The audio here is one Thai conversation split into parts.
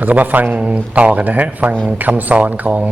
แล้วก็มาฟังต่อกันนะฮะ ฟังคำสอนของ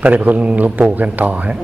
พระเดชพระคุณหลวงปู่กันต่อฮะ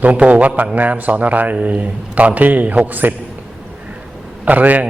หลวงปู่วัดปากน้ำสอนอะไรตอนที่ 60 เรื่อง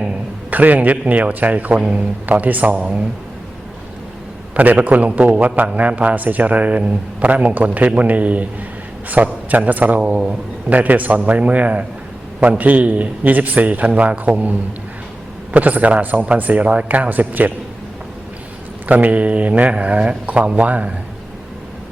เครื่องยึดเหนี่ยวใจคนตอนที่สองพระเดชพระคุณหลวงปู่วัดปากน้ำพาศรีเจริญ พระมงคลเทพมุนี สดจันทสโรได้เทศน์สอนไว้เมื่อวันที่ 24 ธันวาคม พุทธศักราช 2497 ก็มีเนื้อหาความว่า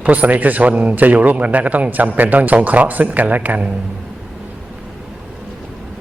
พุทธศาสนิกชนจะอยู่ร่วมกันได้ก็ต้องจำเป็นต้องสงเคราะห์ซึ่งกันและกัน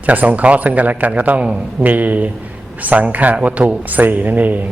จะสงเคราะห์ซึ่งกันและกันก็ต้องมีสังขาวัตถุสี่นั่นเอง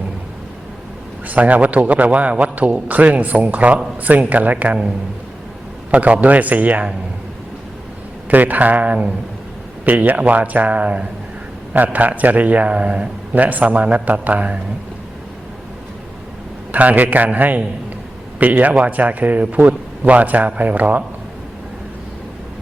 สังขาวัตถุก็แปลว่า วัตถุเครื่องสงเคราะห์ซึ่งกันและกัน ประกอบด้วยสี่อย่าง คือทาน ปิยวาจา อัตจริยา และสมานัตตตา ทานคือการให้ปิยวาจาคือพูดวาจาไพเราะ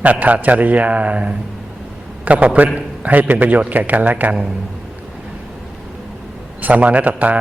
อัตถจริยา ก็ประพฤติให้เป็นประโยชน์แก่กันและกัน สมานตตา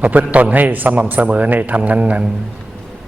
ประพฤติตนให้สม่ำเสมอในธรรมนั้น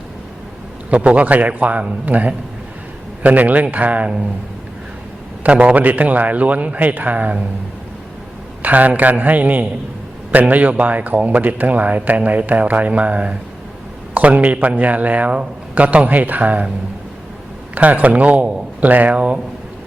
ๆหลวงปู่ก็ขยายความนะฮะคือหนึ่งเรื่องทาน ถ้าบอกบัณฑิตทั้งหลายล้วนให้ทาน ทานการให้นี่ เป็นนโยบายของบัณฑิตทั้งหลายแต่ไหนแต่ไรมา คนมีปัญญาแล้วก็ต้องให้ทาน ถ้าคนโง่แล้ว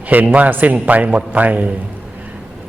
เห็นว่าสิ้นไปหมดไป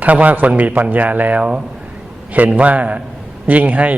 ถ้าว่าคนมีปัญญาแล้ว เห็นว่ายิ่งให้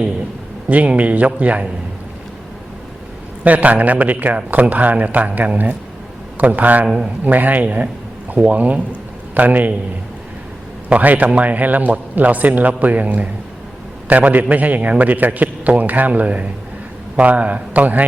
ยิ่งมียกใหญ่ไม่ต่างกันนะบัณฑิตกับคนพาลเนี่ยต่างกันนะคนพาลไม่ให้ฮะหวงตาหนีบอกให้ทำไมให้แล้วหมด เราสิ้นแล้วเปลืองเนี่ย แต่บัณฑิตไม่ใช่อย่างนั้นบัณฑิตจะคิดตรงข้ามเลย ว่าต้องให้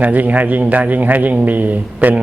นะยิ่งให้ยิ่งได้ยิ่งให้ยิ่งมี เป็น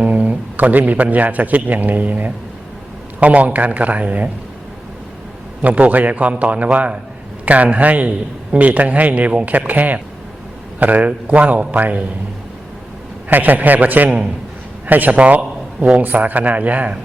คนที่มีปัญญาจะคิดอย่างนี้เนี่ยเพราะมองการไกลนะหลวงปู่ขยายความต่อนะว่า การให้มีทั้งให้ในวงแคบๆหรือกว้างออกไป ให้แคบๆก็เช่น ให้เฉพาะวงสาคนาญาติ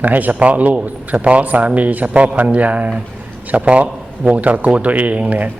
นะให้เฉพาะลูก เฉพาะสามี เฉพาะพัญญาเฉพาะ วงตระกูลตัวเองเนี่ย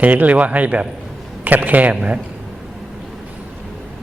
นี่เรียกว่าให้แบบแคบๆนะ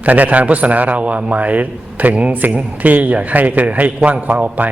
แต่ในทางพุทธศาสนาเราหมายถึงสิ่งที่อยากให้คือให้กว้างขวางออกไป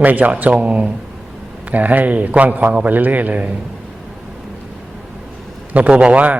ไม่เจาะจงนะให้กว้างขวางออกไปเรื่อย ๆ เลยหลวงปู่บอกว่า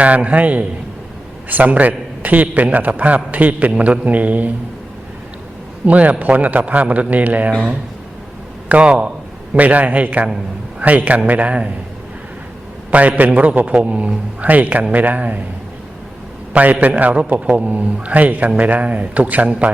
การให้สำเร็จที่เป็นอัตภาพที่เป็นมนุษย์นี้ เมื่อพ้นอัตภาพมนุษย์นี้แล้ว ก็ ไม่ได้ให้กัน ให้กันไม่ได้ ไปเป็นรูปภพให้กันไม่ได้ ไปเป็นอารูปภพให้กันไม่ได้ ทุกชั้นไป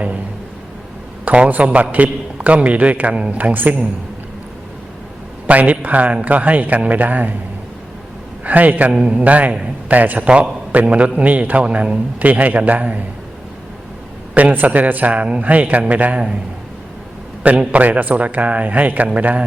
ของสมบัติทิพย์ก็มีด้วยกันทั้งสิ้น ไปนิพพานก็ให้กันไม่ได้ ให้กันได้แต่เฉพาะเป็นมนุษย์นี่เท่านั้นที่ให้กันได้ เป็นสัตว์เดรัจฉานให้กันไม่ได้ เป็นเปรตอสุรกายให้กันไม่ได้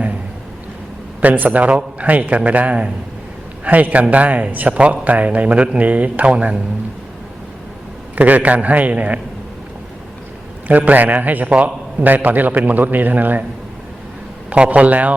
เป็นสัตว์นรกให้กันไม่ได้ ให้กันได้เฉพาะแต่ในมนุษย์นี้เท่านั้น ก็คือการให้เนี่ยเออแปลกนะ ให้เฉพาะได้ตอนที่เราเป็นมนุษย์นี้เท่านั้นแหละพอพ้นแล้ว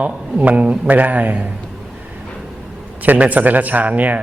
มันไม่ได้ เช่นเป็นสัตว์เดรัจฉานเนี่ย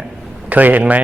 เคยเห็นไหม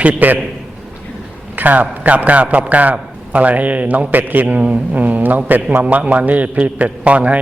พี่เป็ดคาบกาบกาบกาบกาบ อะไรให้น้องเป็ดกินน้องเป็ดมามามานี่พี่เป็ดป้อนให้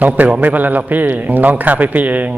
น้องเป็ดบอกไม่เป็นไรหรอกพี่ น้องคาบให้พี่เอง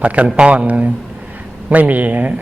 ผัดกันป้อน ไม่มีฮะ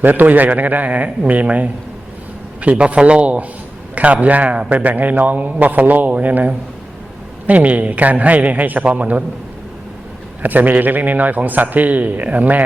หรือตัวใหญ่กว่านั้นก็ได้ฮะมีไหมพี่บัฟฟาโลคาบหญ้าไปแบ่งให้น้องบัฟฟาโลเนี่ยนะ ไม่มีการให้นี่ให้เฉพาะมนุษย์ อาจจะมีเล็กๆน้อยๆของสัตว์ที่แม่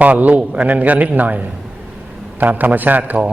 ป้อนลูก อันนั้นก็นิดหน่อย ตามธรรมชาติของ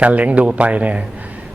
การเลี้ยงดูไปเนี่ย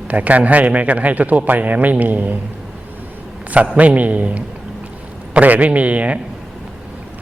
แต่การให้แม้การให้ทั่วๆไปเนี่ยไม่มี สัตว์ไม่มี เปรตไม่มี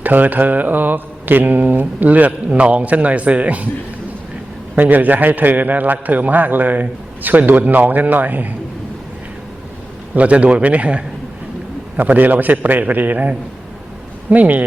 เธอเธอเออกินเลือดหนองฉันหน่อยสิไม่มีอะไรจะให้เธอนะรักเธอมากเลย ช่วยดูดหนองฉันหน่อย เราจะดูดไหมเนี่ยแต่พอดีเราไม่ใช่เปรตพอดีนะ ไม่มี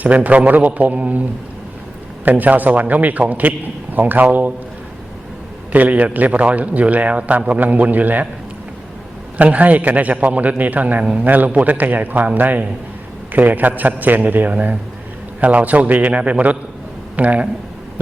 จะเป็นพรหมรูปภพเป็นชาวสวรรค์เขามีของทิพย์ของเขา ที่ละเอียดเรียบร้อยอยู่แล้ว ตามกำลังบุญอยู่แล้วท่านให้กันได้เฉพาะมนุษย์นี้เท่านั้นนะหลวงปู่ท่านขยายความได้เคลียร์คัดชัดเจนเดียวนะถ้าเราโชคดีนะเป็นมนุษย์นะ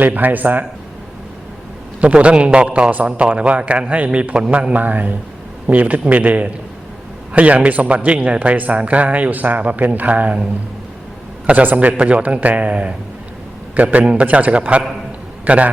รีบให้ซะหลวงปู่ท่านบอกต่อสอนต่อนะว่า การให้มีผลมากมาย มีฤทธิ์มีเดชถ้าอย่ากมีสมบัติยิ่งใหญ่ไพศาลก็ให้อุตสาห์มาเป็นทาน ก็จะสำเร็จประโยชน์ตั้งแต่ เกิดเป็นพระเจ้าจักรพรรดิก็ได้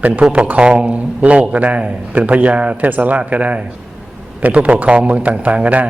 เป็นผู้ปกครองโลกก็ได้ เป็นพญาเทศราชก็ได้ เป็นผู้ปกครองเมืองต่างๆก็ได้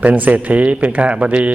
เป็นเศรษฐีเป็นข้าบดี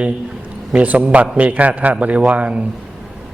มีสมบัติมีข้าทาสบริวาร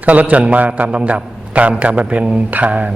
ก็ลดจนมาตามลำดับตามการบำเพ็ญทาน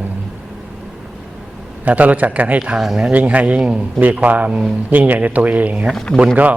นะต้องรู้จักการให้ทานนะยิ่งให้ยิ่งมีความยิ่งใหญ่ในตัวเองฮะบุญก็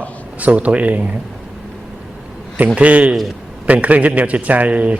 สู่ตัวเองฮะสิ่งที่เป็นเครื่องยึดเหนี่ยวจิตใจ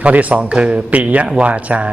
ข้อที่สองคือปิยวาจา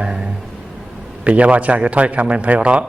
ปิยวาจาคือถ้อยคำเป็นไพเราะ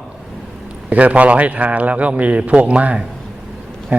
คือพอเราให้ทานแล้วก็มีพวกมาก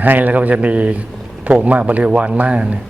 ให้แล้วก็จะมีพวกมากบริวารมากเนี่ย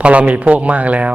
พอเรามีพวกมากแล้ว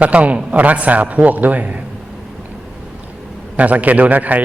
ก็ต้องรักษาพวกด้วยนะสังเกตดูนะใคร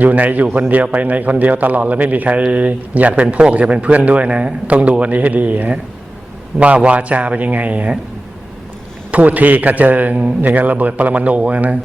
อยู่ในอยู่คนเดียวไปในคนเดียวตลอดแล้วไม่มีใครอยากเป็นพวกจะเป็นเพื่อนด้วยนะ ต้องดูอันนี้ให้ดีฮะว่าวาจาเป็นยังไงฮะพูดทีกระเจิงอย่างกับระเบิดปรมาณูนะ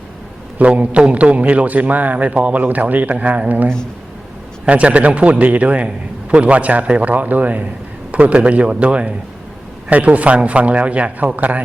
ลงตุ่มตุ่มฮิโรชิมาไม่พอมาลงแถวนี้ต่างหากนะนะอาจจะเป็นต้องพูดดีด้วย พูดวาจาไพเราะด้วย พูดเป็นประโยชน์ด้วย ให้ผู้ฟังฟังแล้วอยากเข้าใกล้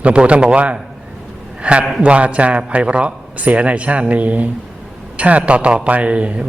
หลวงปู่ท่านบอกว่า หัดวาจาไพเราะเสียในชาตินี้ ชาติต่อๆไป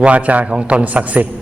วาจาของตนศักดิ์สิทธิ์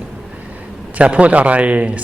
จะพูดอะไร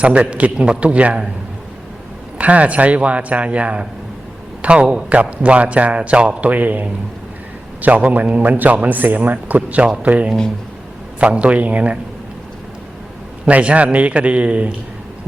สำเร็จกิจหมดทุกอย่าง ถ้าใช้วาจาหยาบ เท่ากับวาจาจอบตัวเอง จอบก็เหมือนเหมือนจอบมันเสียมอะขุดจอบตัวเองฝังตัวเองไงเนี่ยในชาตินี้ก็ดี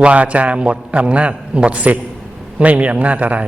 วาจาหมดอำนาจหมดสิทธิ์ไม่มีอำนาจอะไร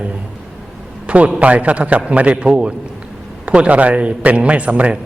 พูดไปก็เท่ากับไม่ได้พูด พูดอะไรเป็นไม่สำเร็จ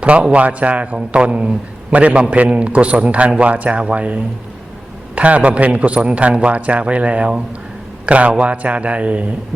เพราะวาจาของตนไม่ได้บำเพ็ญกุศลทางวาจาไว้ ถ้าบำเพ็ญกุศลทางวาจาไว้แล้ว กล่าววาจาใด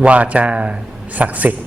วาจาศักดิ์สิทธิ์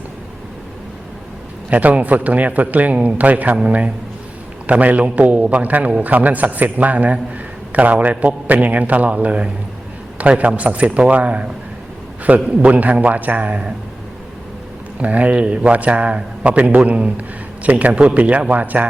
แต่ต้องฝึกตรงนี้ฝึกเรื่องถ้อยคำนะทำไมหลวงปู่บางท่านโอ้คำท่านศักดิ์สิทธิ์มากนะกล่าวอะไรปุ๊บเป็นอย่างนั้นตลอดเลย ถ้อยคำศักดิ์สิทธิ์เพราะว่าฝึกบุญทางวาจาให้วาจามาเป็นบุญ เช่นการพูดปิยวาจา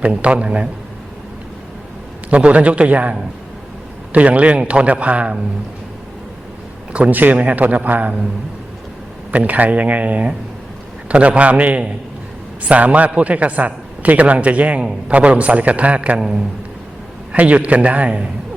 เป็นต้นนะนะหลวงปู่ท่านยกตัวอย่าง ตัวอย่างเรื่องโทนพาม คุ้นชื่อไหมฮะทนพามเป็นใครยังไงฮะทนพามนี่สามารถพูดให้กษัตริย์ที่กำลังจะแย่งพระบรมสารีริกธาตุกัน ให้หยุดกันได้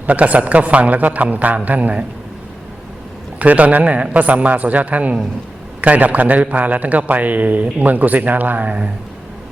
แล้วกษัตริย์ก็ฟังแล้วก็ทำตามท่านนะคือตอนนั้นเนี่ยพระสัมมาสัมพุทธเจ้าท่านใกล้ดับขันธวิพาแล้วท่านก็ไปเมืองกุสินารา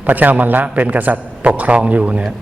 พระเจ้ามันละเป็นกษัตริย์ปกครองอยู่เนี่ย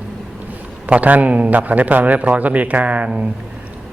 พอท่านดับขันธวิพาเรียบร้อยก็มีการ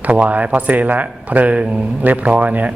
ถวายพระศิริเพลิงเรียบร้อยเนี่ย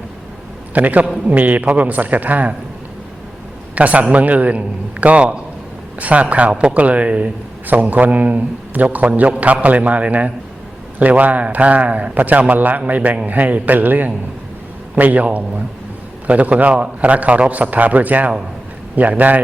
ตอนนี้ก็มีพระบรมสารีริกธาตุกษัตริย์เมืองอื่นก็ทราบข่าวปุ๊บก็เลย ส่งคนยกคนยกทัพอะไรมาเลยนะ เรียกว่าถ้าพระเจ้ามัลละไม่แบ่งให้เป็นเรื่องไม่ยอมเลยทุกคนก็รักเคารพศรัทธาพระเจ้า อยากได้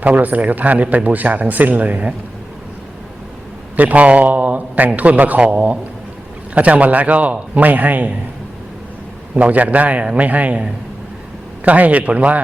พระบรมสารีริกธาตุนี้ไปบูชาทั้งสิ้นเลยฮะนี่พอแต่งทูตมาขอ พระเจ้ามัลละก็ไม่ให้บอกอยากได้อะไม่ให้ ก็ให้เหตุผลว่า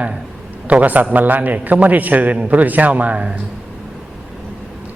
ตัวกษัตริย์มัลละเนี่ยก็ไม่ได้เชิญพระพุทธเจ้ามา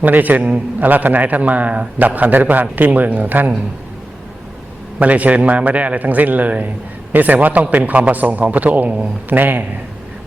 ไม่ได้เชิญอาราธนาท่านมา ดับขันธปริพานที่เมืองของท่านไม่ได้เชิญมาไม่ได้อะไรทั้งสิ้นเลย นี่แสดงว่าต้องเป็นความประสงค์ของพระทุองค์แน่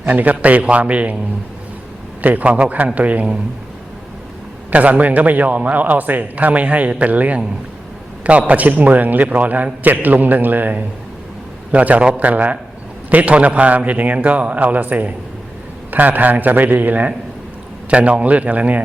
อันนี้ก็เตีความเอง เตีความเข้าข้างตัวเองกษัตริย์เมืองก็ไม่ยอมเอาเอาเสถ้าไม่ให้เป็นเรื่อง ก็ประชิดเมืองเรียบร้อยแล้วเจ็ดลุมหนึ่งเลย เราจะรบกันแล้วนี่ทนพามเห็นอย่างนั้นก็เอาละเสท่าทางจะไม่ดีแล้วจะนองเลือดกันแล้วเนี่ย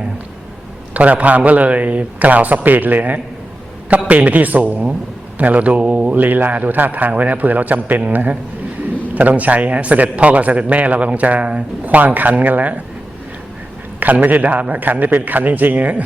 ทนพามก็เลยกล่าวสปีดเลยฮะก็ปีนไปที่สูงเนี่ยเราดูลีลาดูท่าทางไว้นะเผื่อเราจำเป็นนะฮะจะต้องใช้ฮะเสด็จพ่อกับเสด็จแม่เรากำลังจะคว้างขันกันแล้วขันไม่ใช่ดาบนะขันที่เป็นขันจริงๆฮะ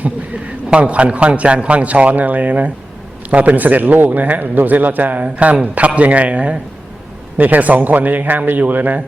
คว้างขวัญคว้างจานคว้างช้อนอะไรนะ เราเป็นเสด็จลูกนะฮะดูสิเราจะห้ามทับยังไงนะฮะนี่แค่สองคนนี่ยังห้ามไม่อยู่เลยนะ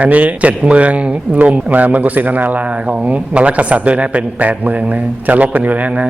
อันนี้เจ็ดเมืองรวมมาเมืองกุสินานาราของมรรคกษัตริย์ด้วยนะเป็นแปดเมืองนะจะลบกันอยู่แล้วนะ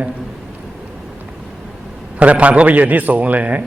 พระพามก็ไปยืนที่สูงเลยฮะ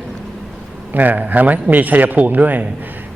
นะเห็นไหมมีชัยภูมิด้วย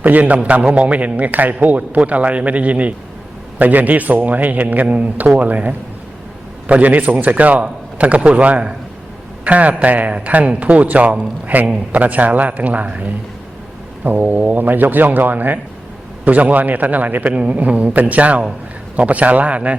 ไปยืนต่ำๆเขามองไม่เห็นใครพูด พูดอะไรไม่ได้ยินอีกไปยืนที่สูงแล้วให้เห็นกันทั่วเลยฮะพอยืนที่สูงเสร็จก็ท่านก็พูดว่า ถ้าแต่ท่านผู้จอมแห่งประชาราษทั้งหลาย โอ้มายกย่องกอนะฮะดูจองว่าเนี่ยท่านทั้งหลายเนี่ยเป็นเป็นเจ้าของประชาราษนะ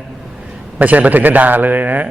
ไม่ใช่ไปถึงกระดาเลยนะ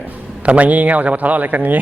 ทำไมงี่เง่าจะมาทะเลาะอะไรกันนี้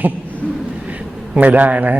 ไม่ได้นะ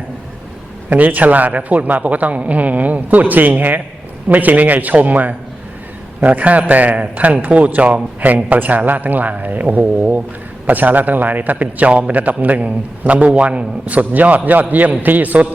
อันนี้ฉลาดนะพูดมาพวกก็ต้องอืพูดจริงฮะ ไม่จริงได้ไงชมมานะข้าแต่ท่านผู้จอมแห่งประชาราษทั้งหลาย โอ้โห ประชาราษฎร์ทั้งหลายนี่ถ้าเป็นจอมเป็นอันดับหนึ่ง number one สุดยอดยอดเยี่ยมที่สุด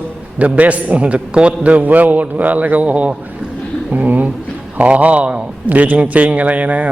the best the good the world อะไรก็โอ้โหอืมหอห่อดีจริง ๆ อะไรนะ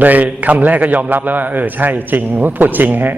เลยคำแรกก็ยอมรับแล้วว่า เออใช่จริงพูดจริงฮะ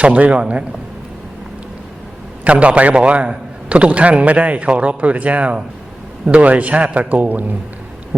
ชมไว้ก่อนนะคำต่อไปก็บอกว่า ทุกๆท่านไม่ได้เคารพพระพุทธเจ้า โดยชาติตระกูล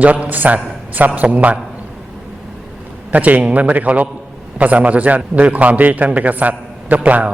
ยศศักดิ์ทรัพย์สมบัติก็จริงไม่ไม่ได้เคารพ พระสัมมาสัมพุทธเจ้าด้วยความที่ท่านเป็นกษัตริย์หรือเปล่า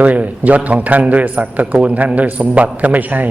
ด้วยยศของท่านด้วยศักดิ์ตระกูลท่านด้วยสมบัติก็ไม่ใช่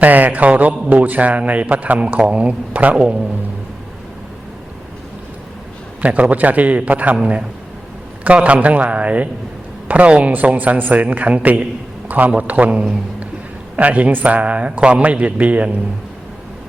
แต่เคารพบูชาในพระธรรมของพระองค์ในเคารพพระเจ้าที่พระธรรมเนี่ยก็ทำทั้งหลาย พระองค์ทรงสรรเสริญขันติ ความอดทน อหิงสาความไม่เบียดเบียน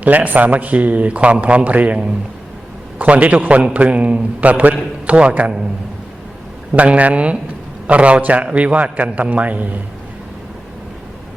และสามัคคีความพร้อมเพรียงควรที่ทุกคนพึงประพฤติ ทั่วกัน ดังนั้นเราจะวิวาทกันทำไม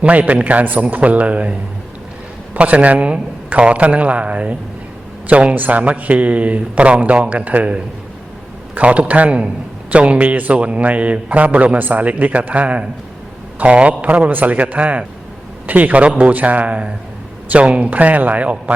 ไม่เป็นการสมควรเลย เพราะฉะนั้นขอท่านทั้งหลาย จงสามัคคีปรองดองกันเถิดขอทุกท่านจงมีส่วนในพระบรมสารีริกธาตุขอพระบรมสารีริกธาตุที่เคารพบูชา จงแพร่หลายออกไป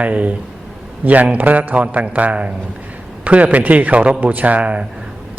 ยังพระนครต่างๆ เพื่อเป็นที่เคารพบูชา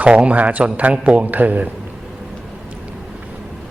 ของมหาชนทั้งปวงเถิด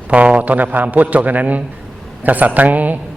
พอตนพรามพูดจบนั้น กษัตริย์ทั้ง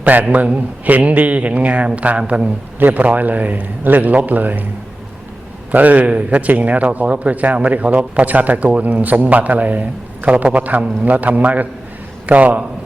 แปดเมืองเห็นดีเห็นงามตามกันเรียบร้อยเลย เลิกลบเลยก็เออก็จริงนะเราเคารพพระเจ้าไม่ได้เคารพประชาตระกูลสมบัติอะไรเคารพพระธรรมแล้วธรรมะก็ก็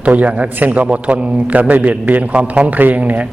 ตัวอย่างเช่นความอดทนการไม่เบียดเบียนความพร้อมเพรียงเนี่ย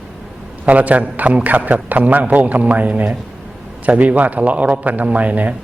เราจะทำขัดกับธรรมะของพระองค์ทำไมเนี่ย จะวิวาทะเลาะรบกันทำไมเนี่ย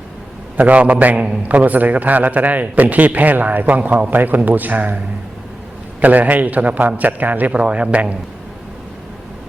แล้วก็มาแบ่งพระบรมสารีริกธาตุแล้วจะได้เป็นที่แพร่หลายกว้างขวางออกไปคนบูชา ก็เลยให้ชนพรามจัดการเรียบร้อยครับแบ่ง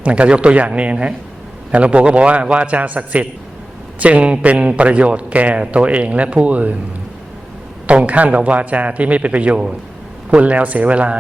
นั่นก็ยกตัวอย่างนี้นะฮะแต่หลวงปู่ก็บอกว่าวาจาศักดิ์สิทธิ์จึงเป็นประโยชน์แก่ตัวเองและผู้อื่น ตรงข้ามกับวาจาที่ไม่เป็นประโยชน์ พูดแล้วเสียเวลา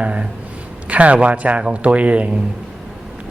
ฆ่าวาจาของตัวเอง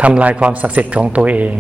ทำลายความศักดิ์สิทธิ์ของตัวเอง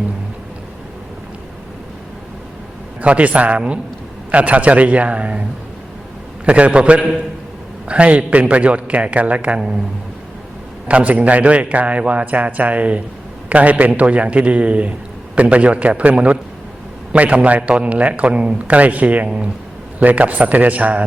ข้อที่สามอัตจริยา ก็คือประพฤติให้เป็นประโยชน์แก่กันและกันทำสิ่งใดด้วยกายวาจาใจ ก็ให้เป็นตัวอย่างที่ดี เป็นประโยชน์แก่เพื่อนมนุษย์ ไม่ทำลายตนและคนใกล้เคียงเลยกับสัตว์เดรัจฉาน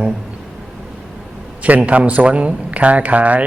เช่นทำสวนค้าขาย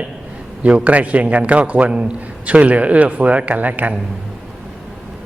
อยู่ใกล้เคียงกันก็ควรช่วยเหลือเอื้อเฟื้อกันและกัน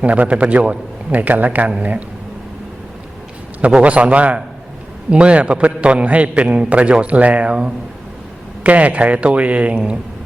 นะเป็นประโยชน์ในกันและกันเนี่ย หลวงปู่ก็สอนว่าเมื่อประพฤติตนให้เป็นประโยชน์แล้ว แก้ไขตัวเอง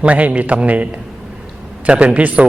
ไม่ให้มีตำหนิ จะเป็นพิสุ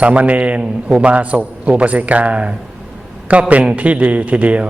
สามเณรอุบาสกอุบาสิกา ก็เป็นที่ดีทีเดียว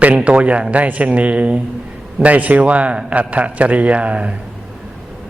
เป็นตัวอย่างได้เช่นนี้ ได้ชื่อว่าอัตจริยา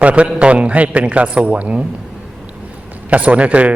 ประพฤติตนให้เป็นกระสวนกระสวนก็คือ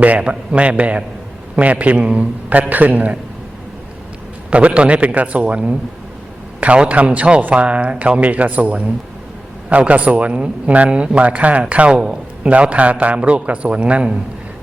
แบบแม่แบบ แม่พิมพ์แพทเทิร์นะ ประพฤติตนให้เป็นกระสวน เขาทำช่อฟ้า เขามีกระสวน เอากระสวนนั้นมาฆ่าเข้าแล้วทาตามรูปกระสวนนั่น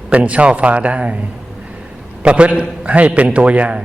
เป็นช่อฟ้าได้ ประพฤติให้เป็นตัวอย่าง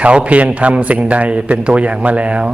เขาเพียรทำสิ่งใดเป็นตัวอย่างมาแล้ว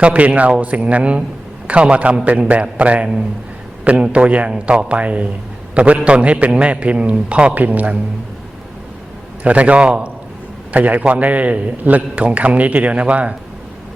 ก็เพียรเอาสิ่งนั้นเข้ามาทำเป็นแบบแปลน เป็นตัวอย่างต่อไป ประพฤติตนให้เป็นแม่พิมพ์ พ่อพิมพ์นั้นแล้วท่านก็ ขยายความได้ลึกของคำนี้ทีเดียวนะว่า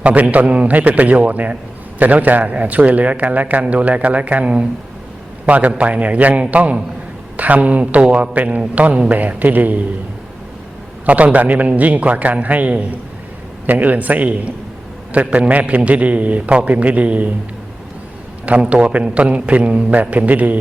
มาเป็นตนให้เป็นประโยชน์เนี่ยจะนอกจากช่วยเหลือกันและกันดูแลกันและกันว่ากันไปเนี่ยยังต้องทำตัวเป็นต้นแบบที่ดีเพราะต้นแบบนี้มันยิ่งกว่าการให้อย่างอื่นซะอีกจะเป็นแม่พิมพ์ที่ดี พ่อพิมพ์ที่ดีทำตัวเป็นต้นพิมพ์ แบบพิมพ์ที่ดี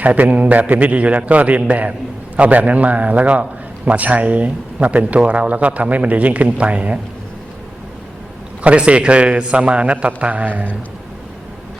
ใครเป็นแบบพิมพ์ที่ดีอยู่แล้วก็เรียนแบบเอาแบบนั้นมาแล้วก็ มาใช้มาเป็นตัวเราแล้วก็ทำให้มันดียิ่งขึ้นไปฮะข้อที่สี่คือสมานตตา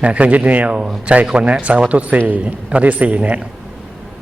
นะเครื่องยึดเหนี่ยวใจคนนะสังวัตุสี่ข้อที่สี่เนี่ย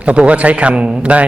หลวงปู่ก็ใช้คำได้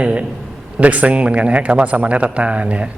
ลึกซึ้งเหมือนกันนะฮะคำว่าสมานตตาเนี่ย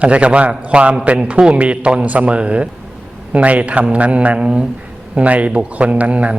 อาจจะคำว่าความเป็นผู้มีตนเสมอในธรรมนั้น ๆ ในบุคคลนั้น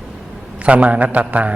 ๆ สมานตตา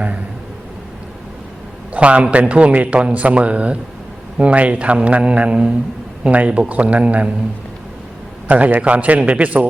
ความเป็นผู้มีตนเสมอ ในธรรมนั้นๆ ในบุคคลนั้นๆถ้าขยายความเช่นเป็นพิสุ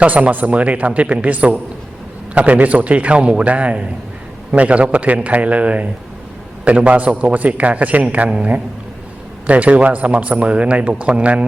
ก็สม่ำเสมอในธรรมที่เป็นพิสุถ้าเป็นพิสุที่เข้าหมู่ได้ ไม่กระทบกระเทือนใครเลย เป็นอุบาสกอุบาสิกาก็เช่นกันนะได้ชื่อว่าสม่ำเสมอในบุคคลนั้น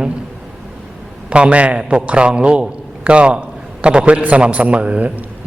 พ่อแม่ปกครองลูกก็ต้องประพฤติสม่ำเสมอ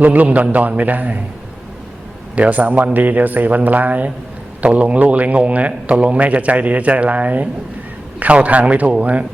ลุ่มลุ่มดอนดอนๆไม่ได้ เดี๋ยวสามวันดี เดี๋ยวสี่วันร้าย ตกลงลูกเลยงงฮะตกลงแม่จะใจดีจะใจร้าย เข้าทางไม่ถูกฮะ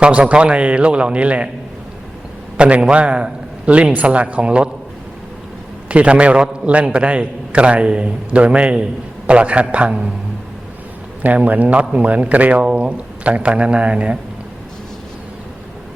ความสงเคราะห์ในโลกเหล่านี้แหละ ประหนึ่งว่าลิ่มสลักของรถ ที่ทำให้รถเล่นไปได้ไกล โดยไม่ปลักหักพังนะเหมือนน็อตเหมือนเกลียวต่างๆ นานาเนี่ย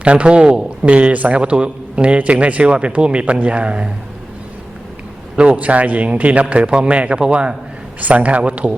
นั้นผู้มีสังฆประตูนี้จึงได้ชื่อว่าเป็นผู้มีปัญญา ลูกชายหญิงที่นับถือพ่อแม่ก็เพราะว่าสังขาวัตถุ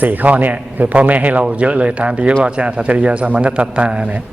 สี่ข้อเนี่ยคือพ่อแม่ให้เราเยอะเลยตามปิยวาจาสัจริยาสามัญตตาเนี่ย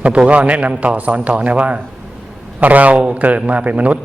หลวงปู่ก็แนะนำต่อสอนต่อนะว่า เราเกิดมาเป็นมนุษย์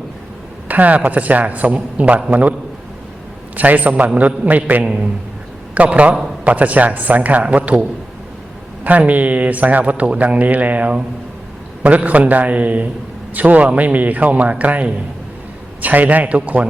ถ้าปราศจากสมบัติมนุษย์ ใช้สมบัติมนุษย์ไม่เป็น ก็เพราะปราศจากสังขาวัตถุ ถ้ามีสังขาวัตถุดังนี้แล้ว มนุษย์คนใดชั่วไม่มีเข้ามาใกล้ ใช้ได้ทุกคน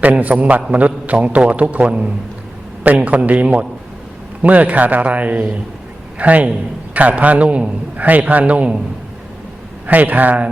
เป็นสมบัติมนุษย์ของตัวทุกคน เป็นคนดีหมด เมื่อขาดอะไร ให้ขาดผ้านุ่ง ให้ผ้านุ่ง ให้ทาน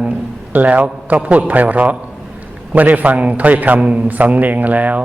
แล้วก็พูดไพเราะเมื่อได้ฟังถ้อยคำสำเนียงแล้ว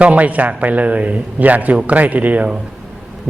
ก็ไม่จากไปเลย อยากอยู่ใกล้ทีเดียว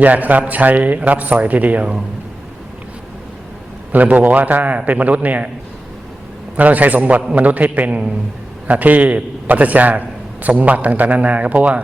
อยากรับใช้รับสอยทีเดียวหลวงปู่บอกว่าถ้าเป็นมนุษย์เนี่ย ก็ต้องใช้สมบัติมนุษย์ให้เป็นที่ปราศจากสมบัติต่างๆนานาก็เพราะว่า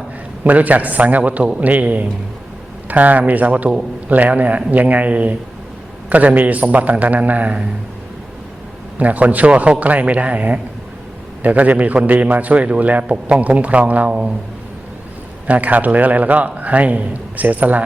ไม่รู้จักสังฆวัตถุนี่เอง ถ้ามีสังฆวัตถุแล้วเนี่ยยังไงก็จะมีสมบัติต่างๆนานานะคนชั่วเข้าใกล้ไม่ได้ฮะเดี๋ยวก็จะมีคนดีมาช่วยดูแลปกป้องคุ้มครองเรานะขาดเหลืออะไรแล้วก็ให้เสียสละ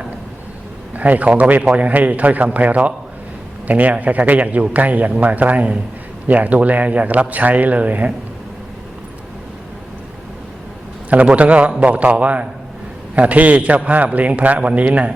ให้ของก็ไม่พอยังให้ถ้อยคำไพเราะอย่างนี้ใครๆก็อยากอยู่ใกล้อยากมาใกล้ อยากดูแลอยากรับใช้เลยฮะหลวงปู่ท่านก็บอกต่อว่า ที่เจ้าภาพเลี้ยงพระวันนี้นะ่ะ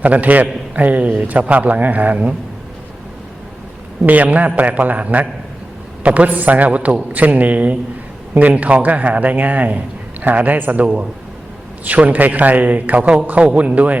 พระเทศให้เจ้าภาพหลังอาหาร มีอำนาจแปลกประหลาดนัก ประพฤติสังฆวัตถุ เช่นนี้ เงินทองก็หาได้ง่าย หาได้สะดวก ชวนใครๆ เขาก็เข้าหุ้นด้วย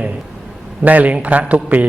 ได้เลี้ยงพระทุกปี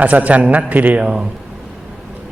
อัศจรรย์นักทีเดียว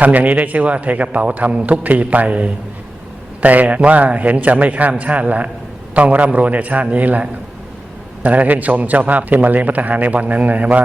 ทำอย่างนี้ได้ชื่อว่าเทกระเป๋าทำทุกทีไป แต่ว่าเห็นจะไม่ข้ามชาติละ ต้องร่ำรวยในชาตินี้แหละแล้วก็ชื่นชมเจ้าภาพที่มาเลี้ยงพระทหารในวันนั้นนะว่า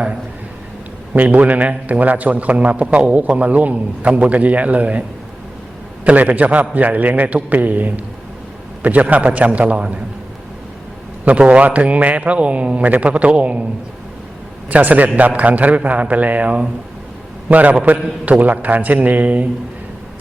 มีบุญนะนะถึงเวลาชวนคนมาปุ๊บก็โอ้โหคนมาร่วมทำบุญกันเยอะแยะเลยก็เลยเป็นเจ้าภาพใหญ่เลี้ยงได้ทุกปี เป็นเจ้าภาพประจำตลอดหลวงปู่บอกว่าถึงแม้พระองค์ไม่ได้พระพุทธองค์ จะเสด็จดับขันธวิพานไปแล้ว มื่อเราประพฤติถูกหลักฐานเช่นนี้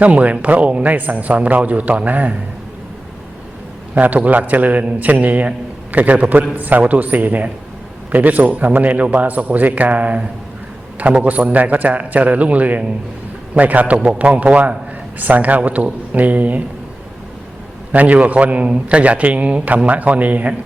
ก็เหมือนพระองค์ได้สั่งสอนเราอยู่ต่อหน้านะถูกหลักเจริญเช่นนี้ก็คือประพฤติสาวตุสีเนี่ยเป็นพิสุสามเณรุบาสกุสิกาทำบุญกุศลใดก็จะเจริญรุ่งเรือง ไม่ขาดตกบกพร่อง เพราะว่าสังฆาวัตถุนี้ นั้นอยู่กับคนก็อย่าทิ้งธรรมะข้อนี้ฮะ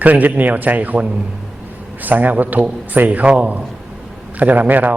เครื่องยึดเหนี่ยวใจคน สังฆวัตถุสี่ข้อ ก็จะทำให้เรา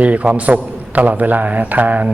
มีความสุขตลอดเวลาทาน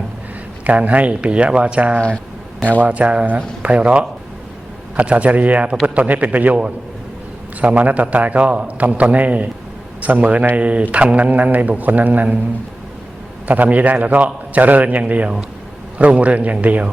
การให้ปิยวาจาวาจาไพเราะอาจารจริยาประพฤติตนให้เป็นประโยชน์ สามานตตาก็ทำตนให้เสมอในธรรมนั้น ๆ ในบุคคลนั้น ๆ ถ้าทำนี้ได้แล้วก็เจริญอย่างเดียว รุ่งเรืองอย่างเดียว